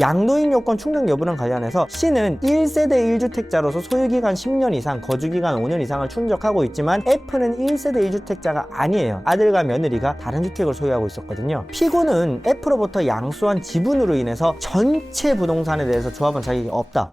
양도인 요건 충족 여부랑 관련해서 C는 1세대 1주택자로서 소유기간 10년 이상, 거주기간 5년 이상을 충족하고 있지만 F는 1세대 1주택자가 아니에요. 아들과 며느리가 다른 주택을 소유하고 있었거든요. P고는 F로부터 양수한 지분으로 인해서 전체 부동산에 대해서 조합원 자격이 없다.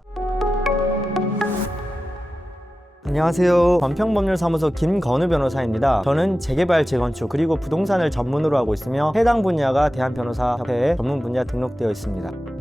안녕하세요. 건평법률사무소 김건우 변호사입니다. 저는 재개발, 재건축, 그리고 부동산을 전문으로 하고 있으며 해당 분야가 대한변호사협회에 전문 분야 등록되어 있습니다.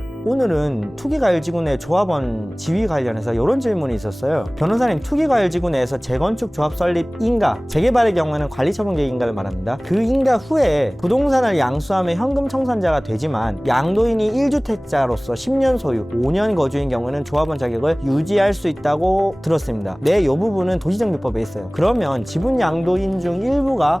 오늘은 투기가일지구내 조합원 지위 관련해서 이런 질문이 있었어요. 변호사님, 투기가일지구 내에서 재건축 조합 설립 인가, 재개발의 경우에는 관리처분 계획 인가를 말합니다. 그 인가 후에 부동산을 양수하면 현금 청산자가 되지만 양도인이 1주택자로서 10년 소유, 5년 거주인 경우는 조합원 자격을 유지할 수 있다고 들었습니다. 네, 이 부분은 도시정비법에 있어요. 그러면 지분 양도인 중 일부가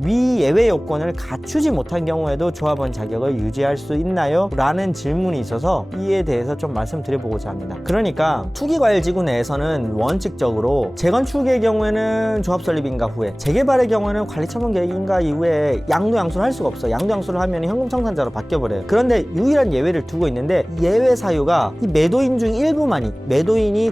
위 예외 요건을 갖추지 못한 경우에도 조합원 자격을 유지할 수 있나요? 라는 질문이 있어서 이에 대해서 좀 말씀드려보고자 합니다. 그러니까 투기과열지구 내에서는 원칙적으로 재건축의 경우에는 조합 설립 인가 후에 재개발의 경우에는 관리처분 계획 인가 이후에 양도 양수를 할 수가 없어. 양도 양수를 하면 현금 청산자로 바뀌어버려요. 그런데 유일한 예외를 두고 있는데 예외 사유가 이 매도인 중 일부만이 매도인이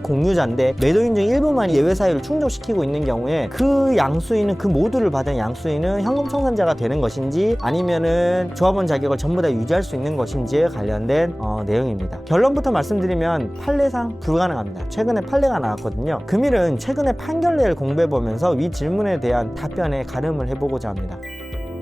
공유자인데 매도인 중 일부만이 예외 사유를 충족시키고 있는 경우에 그 양수인은 그 모두를 받은 양수인은 현금 청산자가 되는 것인지 아니면은 조합원 자격을 전부 다 유지할 수 있는 것인지에 관련된 어, 내용입니다. 결론부터 말씀드리면 판례상 불가능합니다. 최근에 판례가 나왔거든요. 금일은 최근에 판결례를 공부해 보면서 위 질문에 대한 답변에 가름을 해보고자 합니다.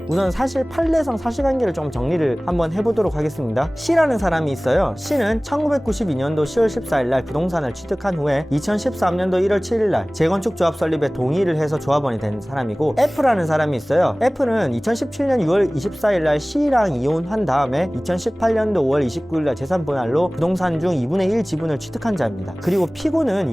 우선 사실 판례상 사실관계를 좀 정리를 한번 해보도록 하겠습니다. C라는 사람이 있어요. C는 1992년도 10월 14일 날 부동산을 취득한 후에 2013년도 1월 7일 날 재건축 조합 설립에 동의를 해서 조합원이 된 사람이고 F라는 사람이 있어요. F는 2017년 6월 24일 날 C랑 이혼한 다음에 2018년도 5월 29일 날 재산 분할로 부동산 중 2분의 1 지분을 취득한 자입니다. 그리고 P고는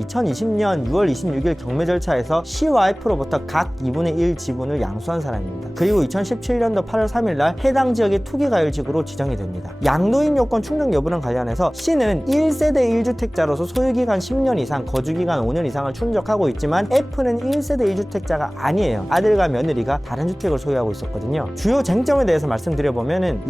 2020년 6월 26일 경매 절차에서 C와 F로부터 각 2분의 1 지분을 양수한 사람입니다. 그리고 2017년도 8월 3일 날 해당 지역의 투기가율직으로 지정이 됩니다. 양도인 요건 충족 여부랑 관련해서 C는 1세대 1주택자로서 소유기간 10년 이상, 거주기간 5년 이상을 충족하고 있지만 F는 1세대 1주택자가 아니에요. 아들과 며느리가 다른 주택을 소유하고 있었거든요. 주요 쟁점에 대해서 말씀드려보면은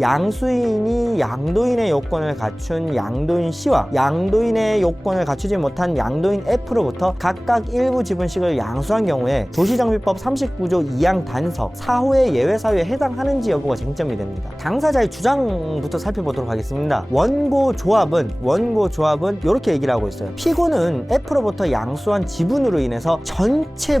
양수인이 양도인의 요건을 갖춘 양도인 C와 양도인의 요건을 갖추지 못한 양도인 F로부터 각각 일부 지분씩을 양수한 경우에 도시정비법 39조 2항 단서 4호의 예외 사유 에 해당하는지 여부가 쟁점이 됩니다. 당사자의 주장부터 살펴보도록 하겠습니다. 원고 조합은 원고 조합은 이렇게 얘기를 하고 있어요. 피고는 F로부터 양수한 지분으로 인해서 전체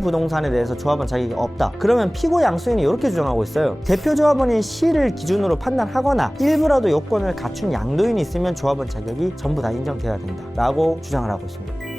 부동산에 대해서 조합원 자격이 없다. 그러면 피고 양수인이 이렇게 주장하고 있어요. 대표 조합원인 C를 기준으로 판단하거나 일부라도 요건을 갖춘 양도인이 있으면 조합원 자격이 전부 다 인정돼야 된다. 라고 주장을 하고 있습니다.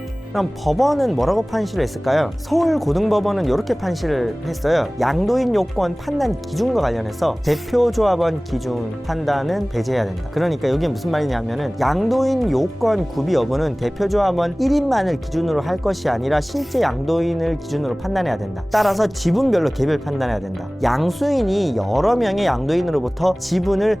그럼 법원은 뭐라고 판시를 했을까요? 서울고등법원은 이렇게 판시를 했어요. 양도인 요건 판단 기준과 관련해서 대표조합원 기준 판단은 배제해야 된다. 그러니까 이게 무슨 말이냐면은 양도인 요건 구비 여부는 대표조합원 1인만을 기준으로 할 것이 아니라 실제 양도인을 기준으로 판단해야 된다. 따라서 지분별로 개별 판단해야 된다. 양수인이 여러 명의 양도인으로부터 지분을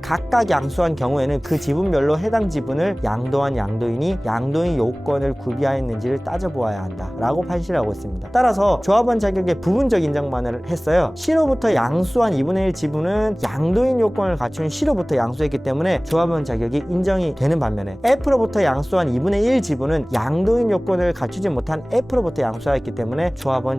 각각 양수한 경우에는 그 지분별로 해당 지분을 양도한 양도인이 양도인 요건을 구비하였는지를 따져보아야 한다 라고 판시를 하고 있습니다. 따라서 조합원 자격의 부분적 인정만을 했어요. C로부터 양수한 2분의 1 지분은 양도인 요건을 갖춘 C로부터 양수했기 때문에 조합원 자격이 인정이 되는 반면에 F로부터 양수한 2분의 1 지분은 양도인 요건을 갖추지 못한 F로부터 양수하였기 때문에 조합원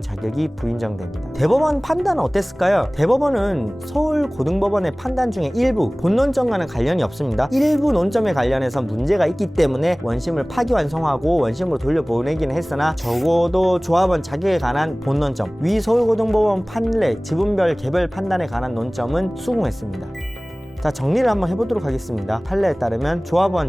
자격이 불인정됩니다. 대법원 판단은 어땠을까요? 대법원은 서울 고등법원의 판단 중에 일부 본론점과는 관련이 없습니다. 일부 논점에 관련해서 문제가 있기 때문에 원심을 파기완성하고 원심으로 돌려보내 보내긴 했으나 적어도 조합원 자격에 관한 본논점 위 서울고등법원 판례 지분별 개별 판단에 관한 논점은 수긍했습니다. 자 정리를 한번 해보도록 하겠습니다. 판례에 따르면 조합원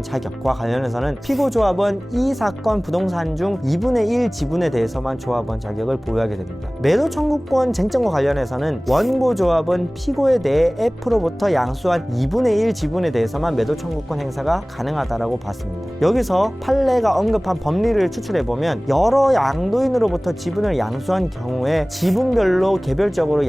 자격과 관련해서는 피고 조합원 이 사건 부동산 중 2분의 1 지분에 대해서만 조합원 자격을 보유하게 됩니다. 매도 청구권 쟁점과 관련해서는 원고 조합은 피고에 대해 F로부터 양수한 2분의 1 지분에 대해서만 매도 청구권 행사가 가능하다라고 봤습니다. 여기서 판례가 언급한 법리를 추출해 보면 여러 양도인으로부터 지분을 양수한 경우에 지분별로 개별적으로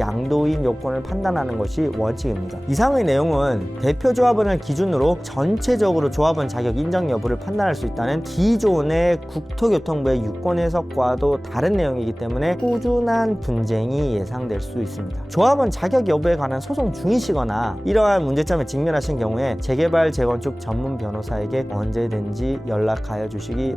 양도인 요건을 판단하는 것이 원칙입니다. 이상의 내용은 조합원은 대표 조합원을 기준으로 전체적으로 조합원 자격 인정 여부를 판단할 수 있다는 기존의 국토교통부의 유권 해석과도 다른 내용이기 때문에 꾸준한 분쟁이 예상될 수 있습니다. 조합원 자격 여부에 관한 소송 중이시거나 이러한 문제점에 직면하신 경우에 재개발 재건축 전문 변호사에게 언제든지 연락하여 주시기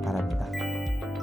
바랍니다.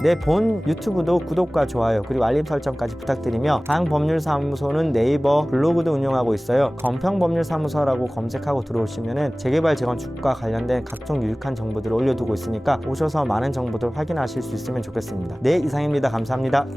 내 본 유튜브도 구독과 좋아요 그리고 알림 설정까지 부탁드리며 당 법률사무소는 네이버 블로그도 운영하고 있어요. 건평법률사무소라고 검색하고 들어오시면 재개발 재건축과 관련된 각종 유익한 정보들을 올려두고 있으니까 오셔서 많은 정보들 확인하실 수 있으면 좋겠습니다. 네 이상입니다. 감사합니다